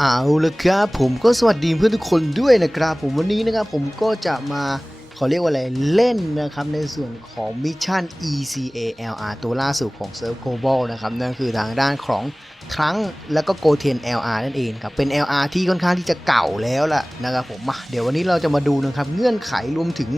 เอาละครับผมก็สวัสดีเพื่อนทุกคนด้วยนะครับ ผมวันนี้นะครับผมก็จะมาขอเรียกว่าอะไรเล่นนะครับในส่วนของมิชชั่น ECALR ตัวล่าสุดของ s e r v Global นะครับนั่นคือทางด้านของครั้งแล้วก็ g o t e n LR นั่นเองครับเป็น LR ที่ค่อนข้างที่จะเก่าแล้วล่ะนะครับผมมาเดี๋ยววันนี้เราจะมาดูนะครับเงื่อนไขรวมถึง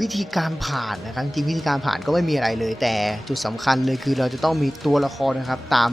วิธีการผ่านนะครับจริงวิธีการผ่านก็ไม่มีอะไรเลย แต่จุดสำคัญเลยคือเราจะต้องมีตัวละครนะครับตาม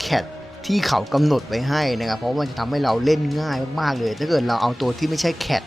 แคท ที่เขากำหนดไว้ให้นะครับ เพราะว่ามันจะทำให้เราเล่นง่ายมากๆเลย ถ้าเกิดเราเอาตัวที่ไม่ใช่แคท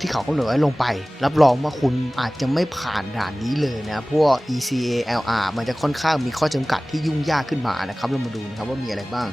ที่เขากำหนดไว้ลงไป รับรองว่าคุณอาจจะไม่ผ่านด่านนี้เลยนะ พวก ECALR มันจะค่อนข้างมีข้อจำกัดที่ยุ่งยากขึ้นมานะครับ เรามาดูนะครับว่ามีอะไรบ้าง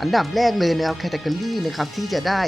อันดับแรกเลยนะครับแคตตากรีนะครับที่จะได้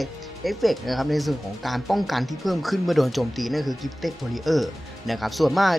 เอฟเฟกนะครับในส่วนของการป้องกันที่เพิ่มขึ้นเมื่อโดนโจมตีนั่นคือ Gifted Warrior นะครับส่วนมาก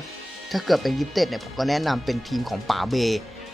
ถ้าเกิดเป็น Gifted เนี่ยผมก็แนะนำเป็นทีมของป๋าเบ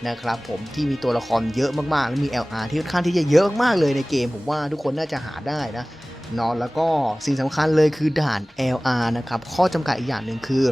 นะครับผมที่มีตัวละครเยอะมากๆ และมี LR ที่ค่อนข้างที่จะเยอะมากเลยในเกม ผมว่าทุกคนน่าจะหาได้นะนอนแล้วก็สิ่งสำคัญเลยคือด่าน LR นะครับข้อจำกัดอีกอย่างหนึ่งคือ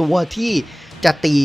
ตัวที่จะตี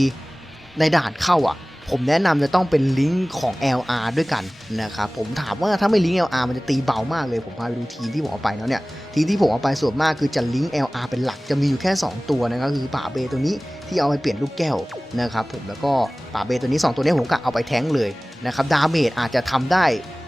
ในด่านเข้าอะ ผมแนะนำจะต้องเป็นลิงก์ของ LR ด้วยกันนะครับผมถามว่าถ้าไม่ลิงก์ LR มันจะตีเบามากเลย ผมพาไปดูทีมที่ผมเอาไปแล้วเนี่ยทีมที่ผมเอาไปส่วนมากคือจะลิงก์ LR เป็นหลักจะมีอยู่แค่ 2 ตัวนะครับคือป่าเบตัวนี้ที่เอาไปเปลี่ยนลูกแก้วนะครับผมแล้วก็ป่าเบตัวนี้ 2 ตัวนี้ผมกะเอาไปแท้งเลยนะครับดาเมจอาจจะทำได้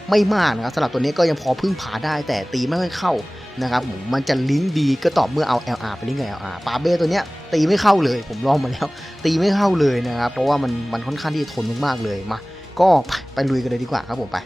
ไม่มากนะครับสำหรับตัวนี้ก็ยังพอพึ่งพาได้แต่ตีไม่ค่อยเข้า นะครับผมมันจะลิงก์ดีก็ต่อเมื่อเอา LR ไปลิงก์กับ LR ปาเบ้ตัวเนี้ยตีไม่เข้าเลย ผมลองมาแล้ว ตีไม่เข้าเลยนะครับ เพราะว่ามันมันค่อนข้างที่จะทนมากๆเลยมา ก็ไปลุยกันเลยดีกว่าครับผมไป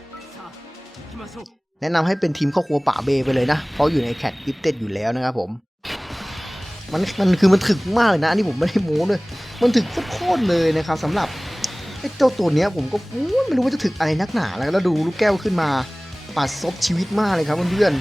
แนะนำให้เป็นทีมครอบครัวปาเบไปเลยนะ เพราะอยู่ในแคดกิฟเต็ดอยู่แล้วนะครับผมมันมันคือมันถึกมากเลยนะ อันนี้ผมไม่ได้โม้เลยมันถึกโคตรเลยนะครับสำหรับเจ้าตัวเนี้ยผมก็ไม่รู้ว่าจะถึกอะไรนักหนาแล้วดูลูกแก้วขึ้นมาปัดซบชีวิตมากเลยครับเพื่อน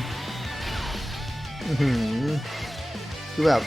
คือแบบ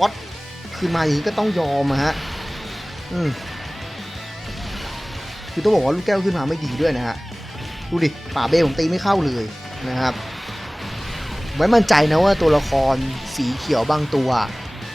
วัดคือมาอย่างนี้ก็ต้องยอมอะฮะ อืมคือต้องบอกว่าลูกแก้วขึ้นมาไม่ดีด้วยนะฮะ ดูดิ ป่าเบ้ผมตีไม่เข้าเลยนะครับ ไว้มั่นใจนะว่าตัวละครสีเขียวบางตัว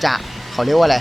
จะเขาเรียกว่าอะไร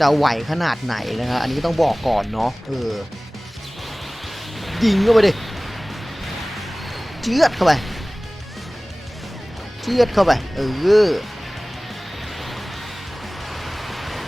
จะไหวขนาดไหนนะครับอันนี้ต้องบอกก่อนเนาะ เออ ยิงเข้าไปดิ เชือดเข้าไป เชือดเข้าไป เออ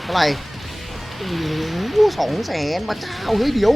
เท่าไหร่โอ้โหสองแสนมาเจ้า เฮ้ย เดี๋ยว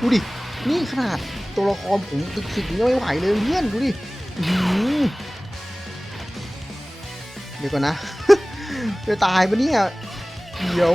ดูดิ นี่ขนาดตัวละครผมตึกสิกยังไม่ไหวเลยเพื่อน ดูดิเดี๋ยวก่อนนะจะตายปะเนี่ย เดี๋ยว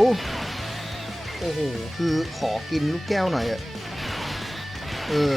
โอ้โห คือขอกินลูกแก้วหน่อยอะเออ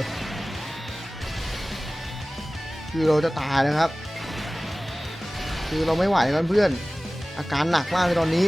คือเราจะตายแล้วครับ คือเราไม่ไหวกันเพื่อน อาการหนักมากเลยตอนนี้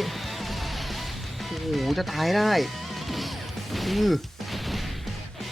โอ้โห จะตายได้อือ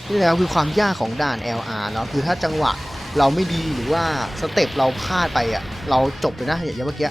นี่แหละคือความยากของด่าน LR เนาะคือถ้าจังหวะเราไม่ดีหรือว่าสเต็ปเราพลาดไปอะ เราจบเลยนะอย่างเมื่อกี้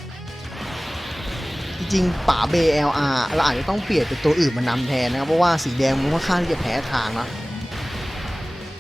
จริงๆป่าเบ LR เราอาจจะต้องเปลี่ยนเป็นตัวอื่นมานำแทนนะครับ เพราะว่าสีแดงมันค่อนข้างที่จะแพ้ทางนะ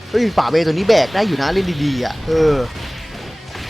เฮ้ยป่าเบตัวนี้แบกได้อยู่นะเล่นดีๆอะเออ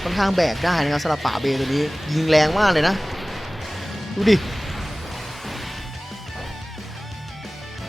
ค่อนข้างแบกได้นะครับสำหรับป่าเบตัวนี้ ยิงแรงมากเลยนะ ดูดิ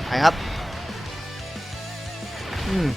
ไปครับ อืม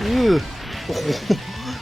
อือโอ้โห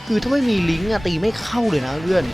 คือถ้าไม่มีลิงก์อะตีไม่เข้าเลยนะเพื่อน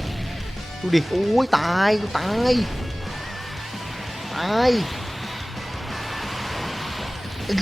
ดูดิ โอ้ยตาย ตาย ตาย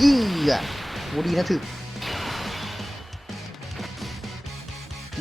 กืออโหดีนะถึก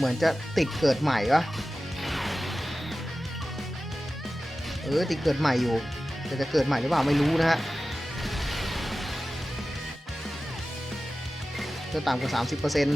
เหมือนจะติดเกิดใหม่ปะเออติดเกิดใหม่อยู่ แต่จะเกิดใหม่หรือเปล่าไม่รู้นะฮะจะต่ำกว่า 30%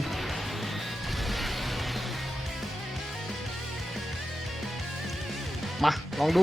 มา ลองดู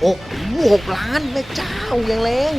โอ้โหหกล้านแม่เจ้าอย่างแรง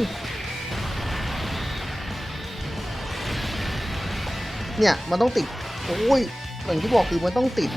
เนี่ย มันต้องติดโอ้ยอย่างที่บอกคือมันต้องติด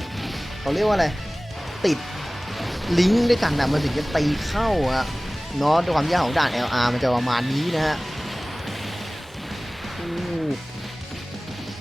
เขาเรียกว่าอะไร ติดลิงก์ด้วยกันนะมันถึงจะตีเข้าอะเนาะด้วยความยากของด่าน LR มันจะประมาณนี้นะฮะ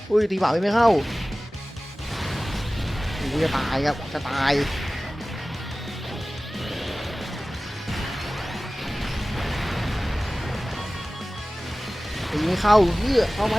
อุ้ยตีเปล่าไม่เข้าอู้จะตายครับจะตายตีไม่เข้าเพื่อเข้าไหม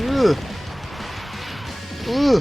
อือเออ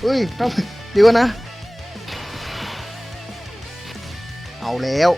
เฮ้ยทำเดี๋ยวก่อนนะ เอาแล้ว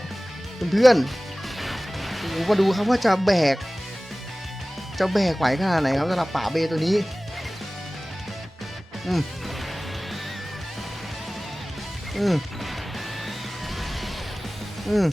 เพื่อนๆโอ้มาดูครับว่าจะแบก จะแบกไหวขนาดไหนครับสำหรับป่าเบตัวนี้ อืมอืมอืม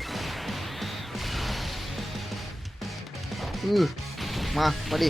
อือ มามาดิ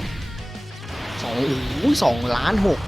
สองโอ้ยสองล้านหก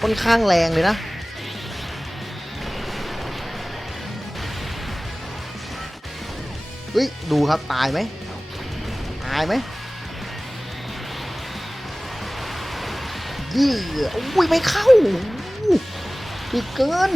ค่อนข้างแรงเลยนะเฮ้ยดูครับตายไหมตายไหมเยี่ยโอ้ยไม่เข้าดีเกิน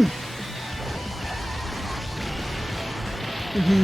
หื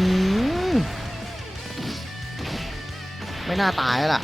อไม่น่าตายแล้วล่ะ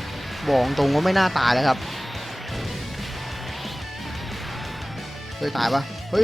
บอกตรงว่าไม่น่าตายแล้วครับเฮ้ยตายปะเฮ้ย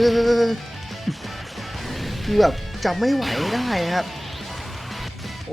คือแบบจับไม่ไหวได้ครับ โอ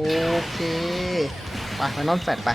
เค ไปไปนอนแฟดไป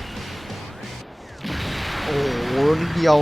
โอ้โหนิดเดียว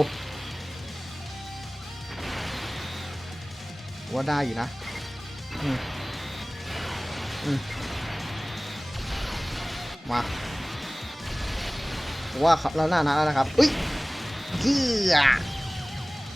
ว่าได้อยู่นะอืมอืมมา ผมว่าเราหน้านัดแล้วนะครับอุ้ยเกือ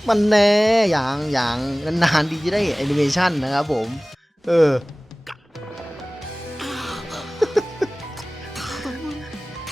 มันแน่อย่างอย่างนานๆดีจะได้แอนิเมชันนะครับผม เออ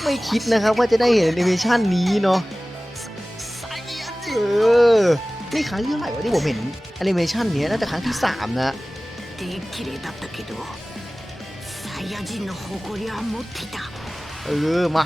ไม่คิดนะครับว่าจะได้เห็นแอนิเมชันนี้เนาะเออ นี่ครั้งที่เท่าไหร่วะที่ผมเห็นแอนิเมชันเนี้ยน่าจะครั้งที่ 3 นะเออ มา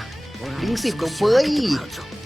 ลิงสิบกับเว้ย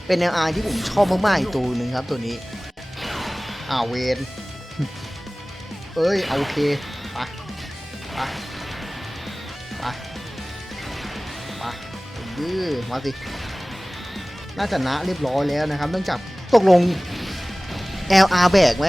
เป็นแนวอาร์ที่ผมชอบมากๆอีกตัวหนึ่งครับตัวนี้อ้าวเวนเอ้ยเอาโอเคไปไปไปไปยื้อมาสิ น่าจะนะเรียบร้อยแล้วนะครับเนื่องจากตกลง LR แบกไหม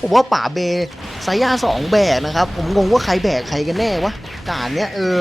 ผมว่าป่าเบไซย่าสองแบกนะครับ ผมงงว่าใครแบกใครกันแน่วะด่านเนี้ยเออ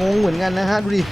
งงเหมือนกันนะฮะดูดิ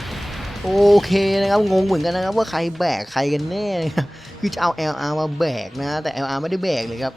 โอเคนะครับงงเหมือนกันนะครับว่าใครแบกใครกันแน่คือจะเอา LR มาแบกนะ แต่ LR ไม่ได้แบกเลยครับ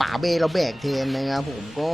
ป่าเบเราแบกแทนนะครับผมก็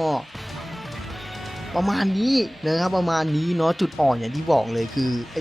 ประมาณนี้นะครับประมาณนี้เนาะจุดอ่อนอย่างที่บอกเลยคืออ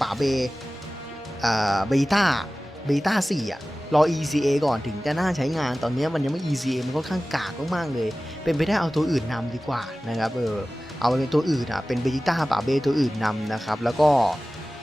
ป่าเบอ่าเบต้าเบต้าสี่อะ รอ ECA ก่อนถึงจะน่าใช้งานตอนนี้มันยังไม่ ECA มันค่อนข้างกากมากๆเลย เป็นไปได้เอาตัวอื่นนำดีกว่านะครับเออเอาเป็นตัวอื่นอะเป็นเบจิต้าป่าเบตัวอื่นนำนะครับ แล้วก็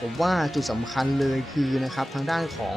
ผมว่าจุดสำคัญเลยคือนะครับทางด้านของ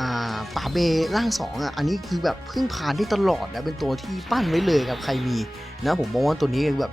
อ่าป่าเบร่างสองอะอันนี้คือแบบพึ่งพานได้ตลอดนะเป็นตัวที่ปั้นไว้เลยครับใครมีนะผมมองว่าตัวนี้แบบ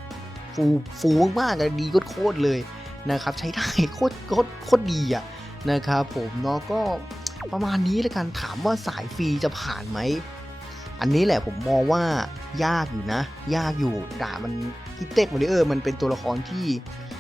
ฟูฟูมากๆดีโคตรเลยนะครับใช้ได้โคตรโคตรดีอะนะครับผมเนาะก็ ประมาณนี้แล้วกันถามว่าสายฟรีจะผ่านไหม อันนี้แหละผมมองว่ายากอยู่นะ ยากอยู่ด่ามันฮิเต็กวอริเออร์มันเป็นตัวละครที่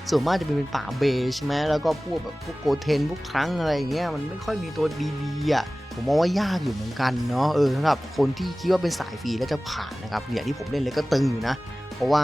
ส่วนมากจะเป็นป่าเบใช่ไหมแล้วก็พวกแบบพวกโกเทนพวกครั้งอะไรอย่างเงี้ยมันไม่ค่อยมีตัวดีๆอะผมมองว่ายากอยู่เหมือนกันเนาะเออสำหรับคนที่คิดว่าเป็นสายฟรีแล้วจะผ่านนะครับอย่างที่ผมเล่นเลยก็ตึงอยู่นะ เพราะว่า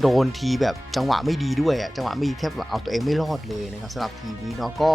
โดนทีแบบจังหวะไม่ดีด้วยอะจังหวะไม่ดีแทบแบบเอาตัวเองไม่รอดเลยนะครับสำหรับทีมนี้เนาะก็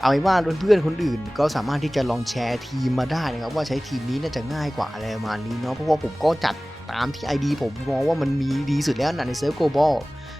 เอาเป็นว่าเพื่อนๆคนอื่น ก็สามารถที่จะลองแชร์ทีมมาได้นะครับว่าใช้ทีมนี้น่าจะง่ายกว่าอะไรประมาณนี้เนาะเพราะว่าผมก็จัดตามที่ ID ผมมองว่ามันมีดีสุดแล้วนะในเซิร์ฟโกลบอล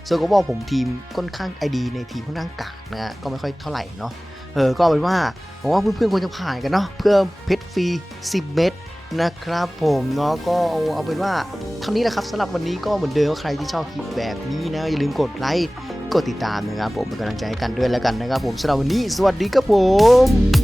เซิร์ฟโกลบอลผมทีมค่อนข้าง ID ในทีมค่อนข้างกากนะฮะก็ไม่ค่อยเท่าไหร่เนาะเออก็เอาเป็นว่าผมว่าเพื่อนๆควรจะผ่านกันเนาะเพื่อเพชรฟรี 10 เม็ด นะครับผมเนาะก็เอาเอาเป็นว่าเท่านี้แหละครับสำหรับวันนี้ก็เหมือนเดิมว่าใครที่ชอบคลิปแบบนี้นะอย่าลืมกดไลค์กดติดตามนะครับผมเป็นกำลังใจให้กันด้วยแล้วกันนะครับผมสำหรับวันนี้สวัสดีครับผม